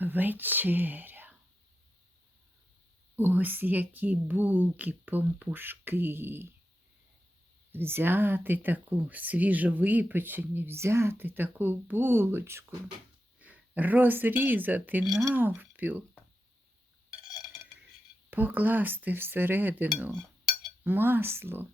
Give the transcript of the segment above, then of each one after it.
Вечеря. Ось які булки помпушки. Взяти таку свіжовипечені, взяти таку булочку, розрізати навпіл, покласти всередину масло,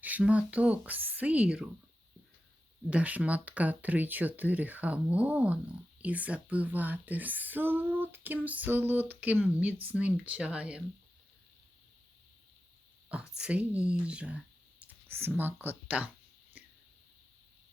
шматок сиру до шматка 3-4 хамону і запивати солодким солодким міцним чаєм. Оце їжа, смакота.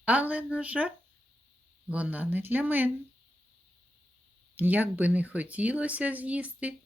Але, на жаль, вона не для мене. Як би не хотілося з'їсти,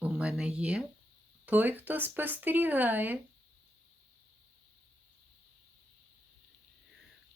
у мене є той, хто спостерігає.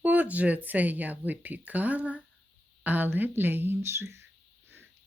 Отже, це я випікала, але для інших,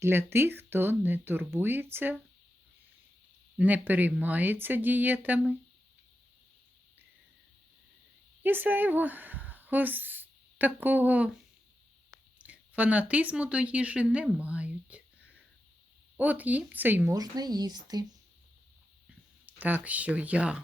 для тих, хто не турбується, не переймається дієтами. І зайво ось такого фанатизму до їжі не мають. От їм це й можна їсти. Так що я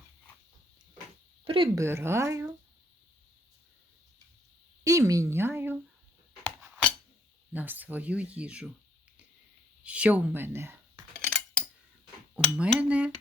прибираю і міняю на свою їжу. Що в мене? У мене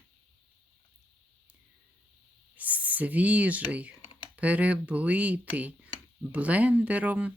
свіжий, переблитий блендером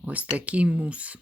ось такий мус.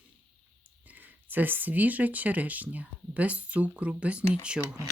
Це свіжа черешня, без цукру, без нічого.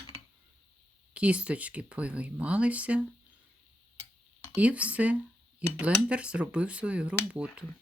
Кісточки повиймалися і все. І блендер зробив свою роботу.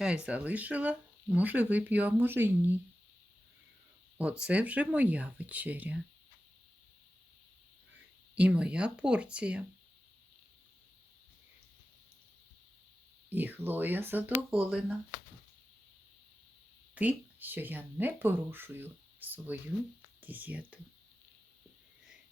Чай залишила, може вип'ю, а може й ні. Оце вже моя вечеря. І моя порція. І Хлоя задоволена тим, що я не порушую свою дієту.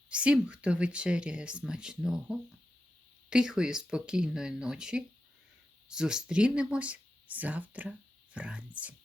Всім, хто вечеряє смачного, тихої, спокійної ночі, зустрінемось завтра вранці.